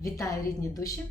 Вітаю рідні душі!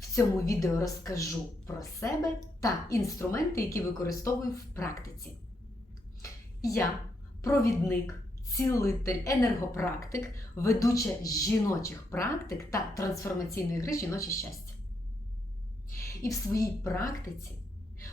В цьому відео розкажу про себе та інструменти, які використовую в практиці. Я провідник, цілитель, енергопрактик, ведуча жіночих практик та трансформаційної гри Жіноче щастя. І в своїй практиці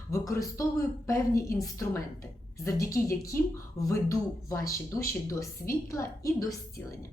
використовую певні інструменти, завдяки яким веду ваші душі до світла і до зцілення.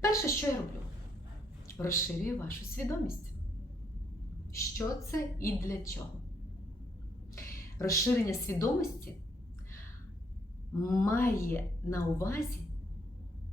Перше, що я роблю, розширюю вашу свідомість. Що це і для чого? Розширення свідомості має на увазі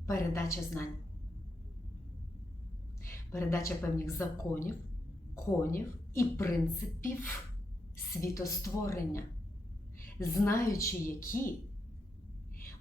передача знань, передача певних законів, конів і принципів світостворення, знаючи які,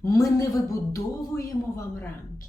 ми не вибудовуємо вам рамки,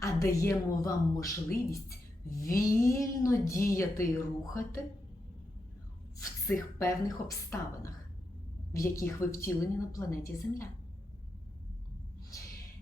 а даємо вам можливість вільно діяти і рухати в цих певних обставинах, в яких ви втілені на планеті Земля.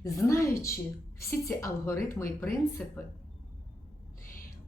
Знаючи всі ці алгоритми і принципи,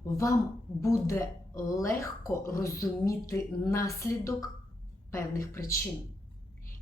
вам буде легко розуміти наслідок певних причин.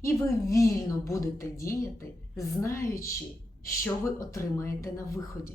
І ви вільно будете діяти, знаючи, що ви отримаєте на виході.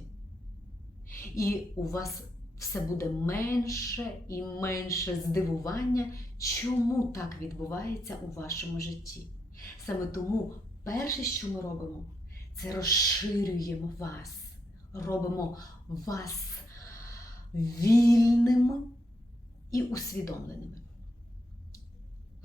І у вас все буде менше і менше здивування, чому так відбувається у вашому житті. Саме тому перше, що ми робимо, це розширюємо вас, робимо вас вільними і усвідомленими.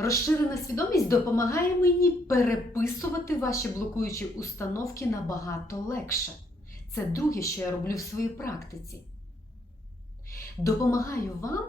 Розширена свідомість допомагає мені переписувати ваші блокуючі установки набагато легше. Це друге, що я роблю в своїй практиці. Допомагаю вам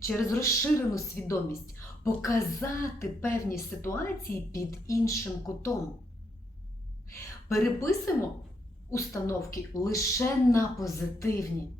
через розширену свідомість показати певні ситуації під іншим кутом. Переписуємо установки лише на позитивні.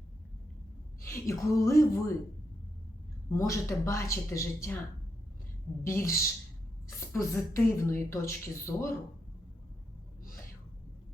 І коли ви можете бачити життя більш з позитивної точки зору,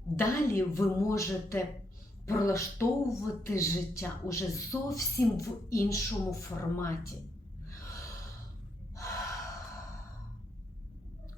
далі ви можете пролаштовувати життя уже зовсім в іншому форматі.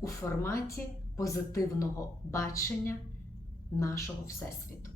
У форматі позитивного бачення нашого Всесвіту.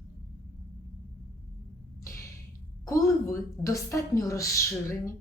Коли ви достатньо розширені,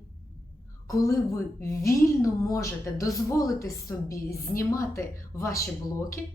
коли ви вільно можете дозволити собі знімати ваші блоки,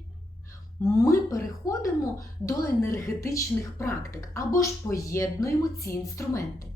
ми переходимо до енергетичних практик або ж поєднуємо ці інструменти.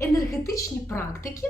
Енергетичні практики,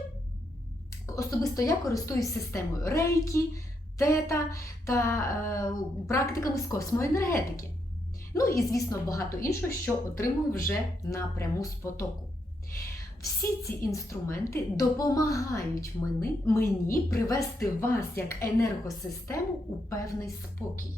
особисто я користуюсь системою рейкі, тета та е, практиками з космоенергетики. Ну і, звісно, багато іншого, що отримую вже напряму з потоку. Всі ці інструменти допомагають мені, мені привести вас як енергосистему у певний спокій.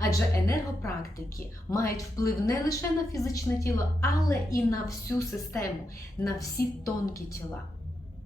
Адже енергопрактики мають вплив не лише на фізичне тіло, але і на всю систему, на всі тонкі тіла,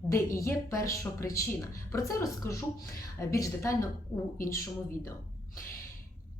де і є перша причина. Про це розкажу більш детально у іншому відео.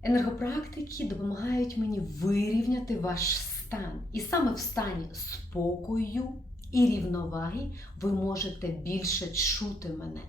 Енергопрактики допомагають мені вирівняти ваш стан. І саме в стані спокою і рівноваги ви можете більше чути мене.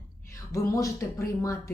Ви можете приймати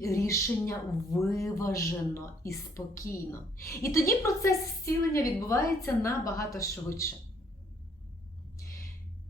рішення виважено і спокійно. І тоді процес зцілення відбувається набагато швидше.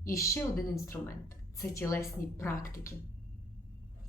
І ще один інструмент це тілесні практики.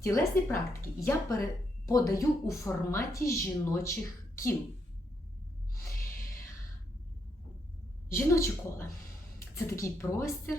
Тілесні практики я подаю у форматі жіночих кіл. Жіноче коло це такий простір,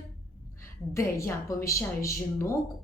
де я поміщаю жінок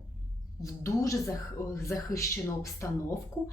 в дуже захищену обстановку,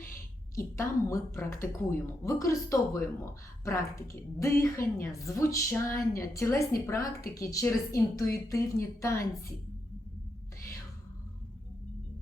і там ми практикуємо. Використовуємо практики дихання, звучання, тілесні практики через інтуїтивні танці.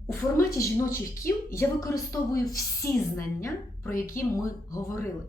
У форматі жіночих кіл я використовую всі знання, про які ми говорили,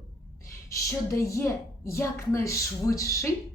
що дає якнайшвидший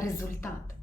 результат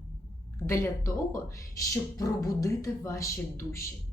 для того, щоб пробудити ваші душі.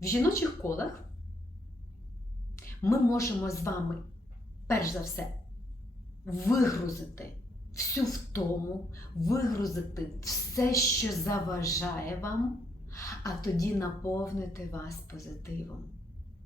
В жіночих колах ми можемо з вами, перш за все, вигрузити всю втому, вигрузити все, що заважає вам, а тоді наповнити вас позитивом.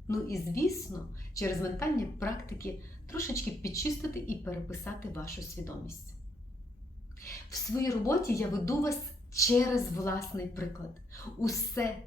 Ну і звісно, через ментальні практики трошечки підчистити і переписати вашу свідомість. В своїй роботі я веду вас через власний приклад. Усе,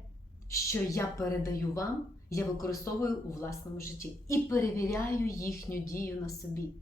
що я передаю вам, я використовую у власному житті і перевіряю їхню дію на собі.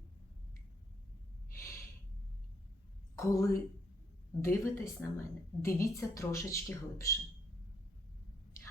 Коли дивитесь на мене, дивіться трошечки глибше.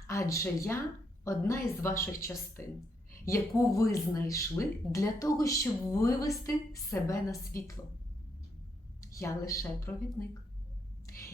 Адже я одна із ваших частин, яку ви знайшли для того, щоб вивести себе на світло. Я лише провідник.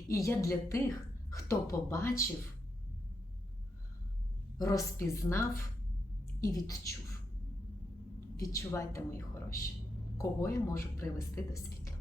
І я для тих, хто побачив, розпізнав і відчув. Відчувайте, мої хороші, кого я можу привести до світла.